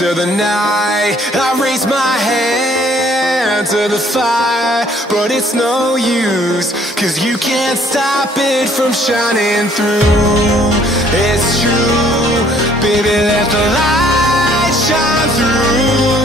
into the night. I raise my hand to the fire But it's no use Cause you can't stop it from shining through. It's true Baby, let the light shine through.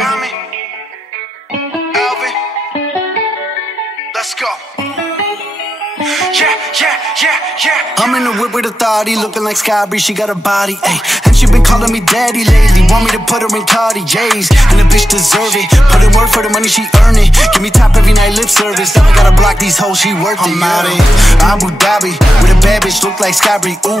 Whip looking like Sky Bri, she got a body, ayy. And she been calling me daddy lately, want me to put her in Cartier's. And the bitch deserve it, put in work for the money, she earn it. Give me top every night, lip service, I gotta block these hoes, she worth it. I'm out in Abu Dhabi, with a bad bitch, look like Sky Bri, ooh.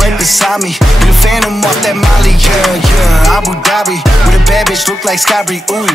Right beside me, in a phantom off that Molly, yeah, yeah. Abu Dhabi, with a bad bitch, look like Sky Bri, ooh.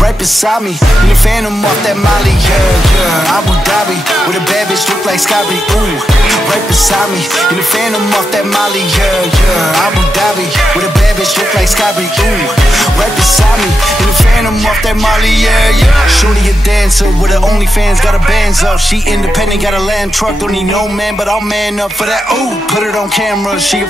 Right beside me, in a phantom off that Molly, yeah, yeah. Abu Dhabi, with a bad bitch, look like Sky Bri, ooh. Right beside me, in a phantom off that Molly, yeah, yeah. Abu Dhabi, with a bad bitch, look like Bri, ooh. Right beside me, in a phantom off that Molly, yeah, yeah. Shorty a dancer with her OnlyFans, got her bands up. She independent, got a land truck, don't need no man, but I'll man up for that. Ooh, put it on camera. She a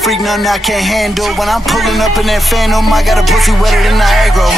freak, nothing I can't handle. When I'm pulling up in that phantom, I got a pussy wetter than Niagara.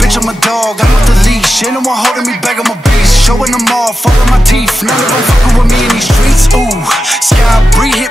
Bitch, I'm a dog, I'm off the leash. Ain't no one holding me back, I'm a beast. Showing them all of my teeth. None of them fucking with me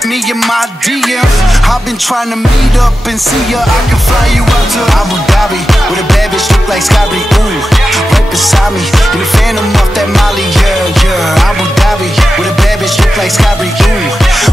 me in my DMs. I've been trying to meet up and see ya. I can fly you out to Abu Dhabi with a bad bitch look like Bri. Ooh, right beside me in the phantom off that Molly. Yeah, yeah. Abu Dhabi with a bad bitch look like Bri. Ooh,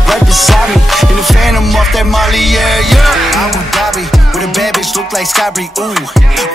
right beside me in the phantom off that Molly. Yeah, yeah. Abu Dhabi with a bad bitch look like Bri. Ooh,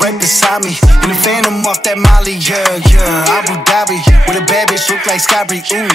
right beside me in the phantom off that Molly. Yeah, yeah. Abu Dhabi with a bad bitch look like Bri. Ooh,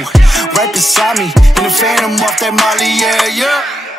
right beside me in the phantom off that Molly. Yeah, yeah.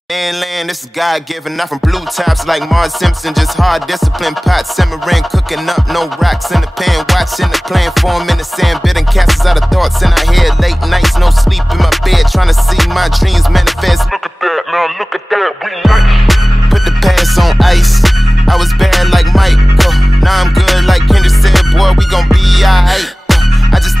Man, land, this is God given, not from blue tops like Mars Simpson. Just hard discipline, pot simmering, cooking up, no rocks in the pan. Watching the plan form in the sand, bidding castles out of thoughts in our head. Late nights, no sleep in my bed, trying to see my dreams manifest. Look at that, now look at that, we nice. Put the past on ice. I was bad like Michael, now I'm good like Kendrick said, boy, we gon' be alright. Uh, I just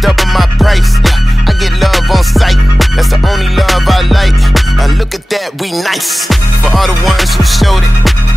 double my price. I get love on sight. That's the only love I like. Now look at that, we nice. For all the ones who showed it,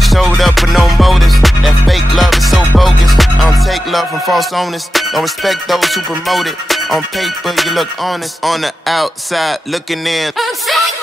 showed up with no motives. That fake love is so bogus. I don't take love from false owners. Don't respect those who promote it. On paper, you look honest. On the outside, looking in. on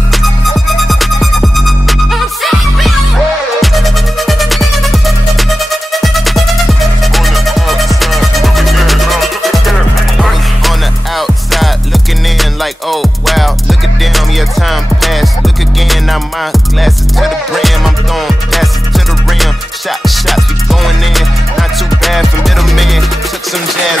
time passed. Look again now my glasses to the brim. I'm throwing passes to the rim. Shot shots be going in. Not too bad for middleman took some jazz.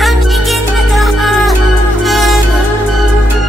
I'm drinking the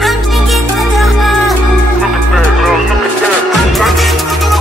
I'm drinking the current.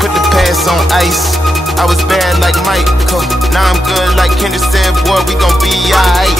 put the past on ice. I was bad like Michael, now I'm good like Kendrick said, boy, we gon' be alright.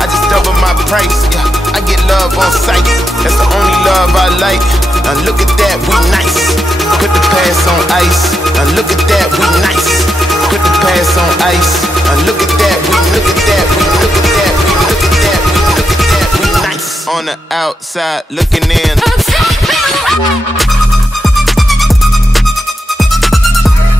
I just double my price, yeah. I get love on sight, that's the only love I like. Now look at that, we nice. Put the past on ice, now look at that, we nice. Put the past on ice, now look at that, we look at that, we look at that, we look at that, we look at that, we nice. On the outside looking in.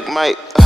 Like Mike.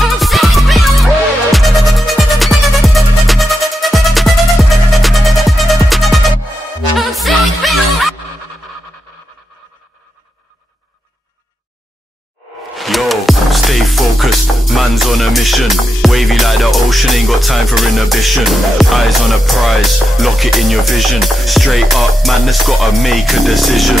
Ocean, ain't got time for inhibition. Eyes on a prize, lock it in your vision. Straight up, man, that's gotta make a decision.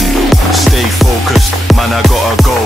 Stay focused, man, I gotta go.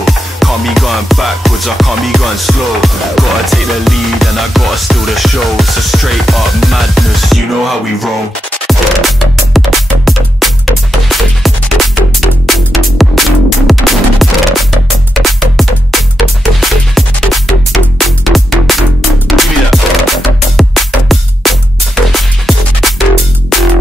Can't be going backwards, I can't be going slow. Gotta take the lead and I gotta steal the show. It's a straight up madness, you know how we roll.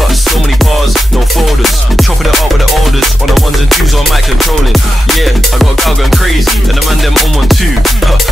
Cut so many bars, no folders. Chopping it up with the orders. On the ones and twos on mic controlling. Yeah, I got a gal going crazy. And the man them on one too.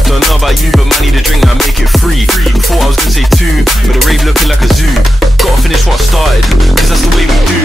Don't know about you, but man need a drink, I make it free. Thought I was gonna say two, but the rave looking like a zoo. Gotta finish what I started, cause that's the way we do.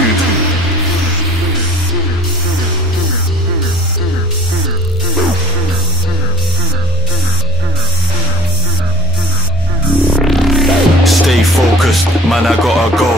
Stay focused, man, I gotta go.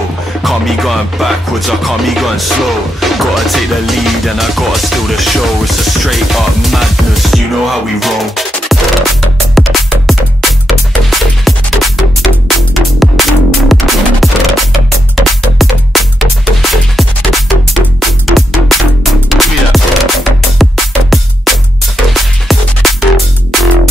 Can't be going backwards, I can't be going slow. Gotta take the lead and I gotta steal the show. It's a straight up madness, you know how we roll.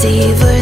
deceiver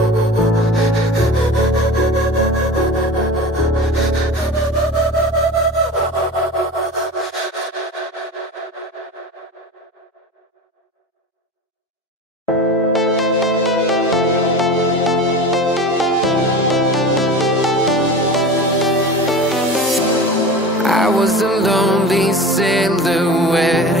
I was a lonely silhouette.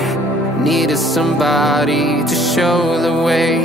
Needed somebody to show the way.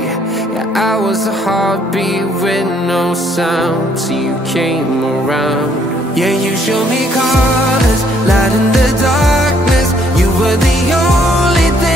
Yeah, I was a heartbeat with no sound Till you came around. Yeah, you showed me colors, light in the darkness. You were the only thing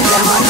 man, them man.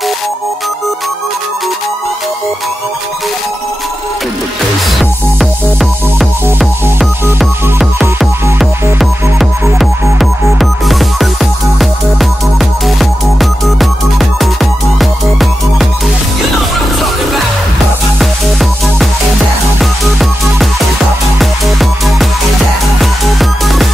Thank you.